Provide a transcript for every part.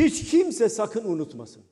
Hiç kimse sakın unutmasın.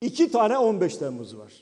İki tane 15 Temmuz var.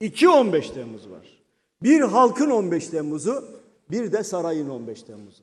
İki 15 Temmuz var. Bir halkın 15 Temmuz'u, bir de sarayın 15 Temmuz'u.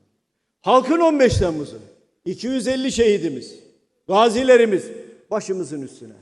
Halkın 15 Temmuz'u. 250 şehidimiz, gazilerimiz başımızın üstüne.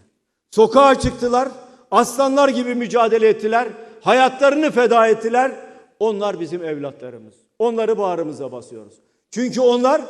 Sokağa çıktılar, aslanlar gibi mücadele ettiler, hayatlarını feda ettiler. Onlar bizim evlatlarımız. Onları bağrımıza basıyoruz. Çünkü onlar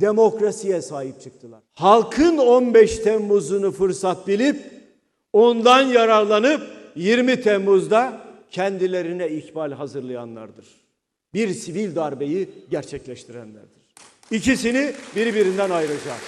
demokrasiye sahip çıktılar. Halkın 15 Temmuz'unu fırsat bilip ondan yararlanıp 20 Temmuz'da kendilerine ikbal hazırlayanlardır. Bir sivil darbeyi gerçekleştirenlerdir. İkisini birbirinden ayıracağız.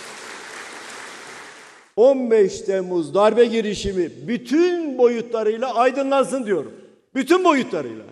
15 Temmuz darbe girişimi bütün boyutlarıyla aydınlansın diyorum. Bütün boyutlarıyla.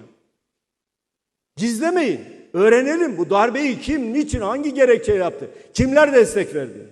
Gizlemeyin. Öğrenelim bu darbeyi kim, niçin, hangi gerekçe yaptı? Kimler destek verdi?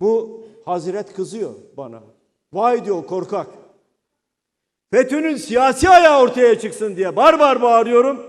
Bu Hazret kızıyor bana. Vay diyor korkak. FETÖ'nün siyasi ayağı ortaya çıksın diye bar bar bağırıyorum.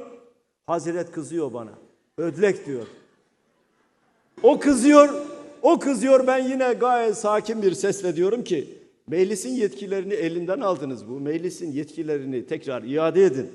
Hazret kızıyor bana. Ödlek diyor. O kızıyor, o kızıyor ben yine gayet sakin bir sesle diyorum ki meclisin yetkilerini elinden aldınız bu. Meclisin yetkilerini tekrar iade edin.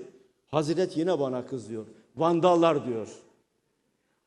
Hazret yine bana kızıyor. Vandallar diyor.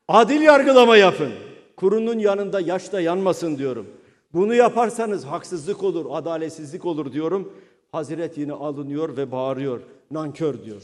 Adil yargılama yapın. Kurunun yanında yaş da yanmasın diyorum. Bunu yaparsanız haksızlık olur, adaletsizlik olur diyorum. Hazret yine alınıyor ve bağırıyor. Nankör diyor.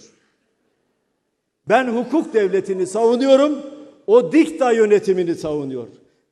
Ben hukuk devletini savunuyorum. O dikta yönetimini savunuyor.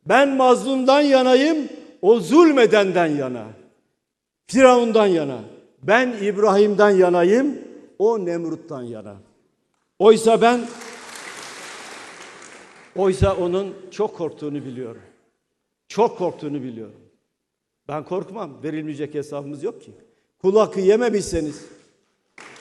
Ben mazlumdan yanayım. O zulmedenden yana. Firavundan yana. Ben İbrahim'den yanayım. O Nemrut'tan yana. Oysa ben Oysa onun çok korktuğunu biliyorum. Çok korktuğunu biliyorum. Ben korkmam. Verilmeyecek hesabımız yok ki. Kul hakkı yememişseniz,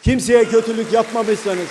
kimseye kötülük yapmamışsanız,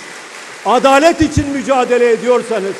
adalet için mücadele ediyorsanız,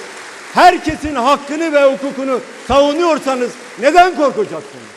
herkesin hakkını ve hukukunu savunuyorsanız neden korkacaksınız?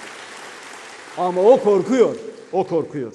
Ama o korkuyor. O korkuyor.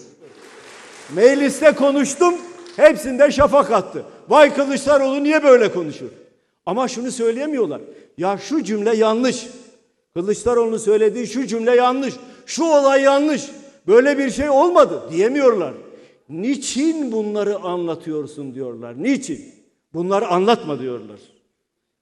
Mecliste konuştum, hepsinde şafak attı. Vay Kılıçdaroğlu niye böyle konuşur? Ama şunu söyleyemiyorlar. Ya şu cümle yanlış. Kılıçdaroğlu'nun söylediği şu cümle yanlış. Şu olay yanlış. Böyle bir şey olmadı diyemiyorlar. Niçin bunları anlatıyorsun diyorlar. Niçin? Bunları anlatma diyorlar.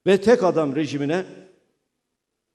Ve tek adam rejimine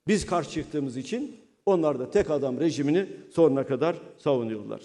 biz karşı çıktığımız için onlar da tek adam rejimini sonuna kadar savunuyorlar.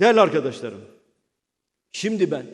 Değerli arkadaşlarım, şimdi ben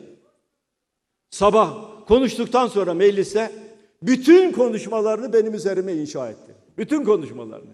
sabah konuştuktan sonra mecliste bütün konuşmalarını benim üzerime inşa etti. Bütün konuşmalarını.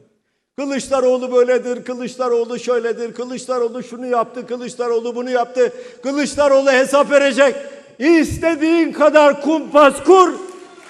Kılıçdaroğlu böyledir, Kılıçdaroğlu şöyledir, Kılıçdaroğlu şunu yaptı, Kılıçdaroğlu bunu yaptı, Kılıçdaroğlu hesap verecek. İstediğin kadar kumpas kur,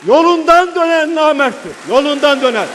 yolundan dönen namerttir. Yolundan dönen.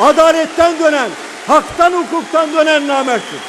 Adaletten dönen, haktan hukuktan dönen namerttir.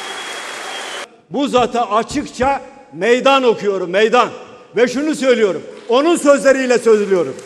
Bu zata açıkça meydan okuyorum, meydan. Ve şunu söylüyorum, onun sözleriyle söylüyorum.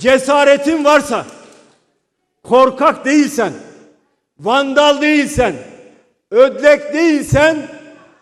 Cesaretin varsa, korkak değilsen, vandal değilsen, ödlek değilsen,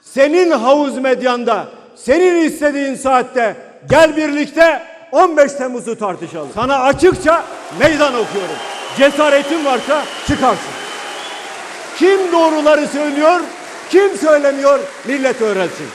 senin havuz medyanda, senin istediğin saatte gel birlikte 15 Temmuz'u tartışalım. Sana açıkça meydan okuyorum. Cesaretin varsa çıkarsın. Kim doğruları söylüyor, kim söylemiyor millet öğrensin.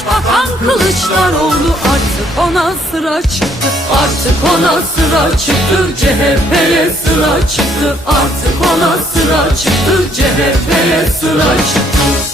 Başbakan Kılıçdaroğlu artık ona sıra çıktı. Artık ona sıra çıktı. CHP'ye sıra çıktı. Artık ona sıra çıktı. CHP'ye sıra çıktı